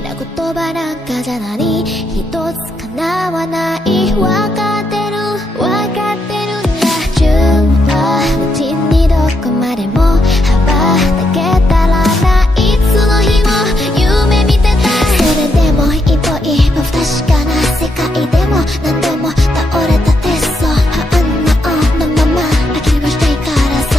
な言葉なんかじゃない。一つ叶わない。わか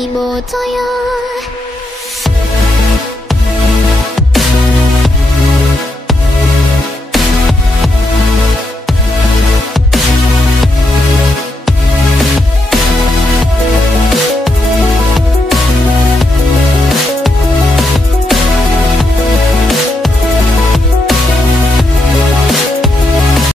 希望とよ。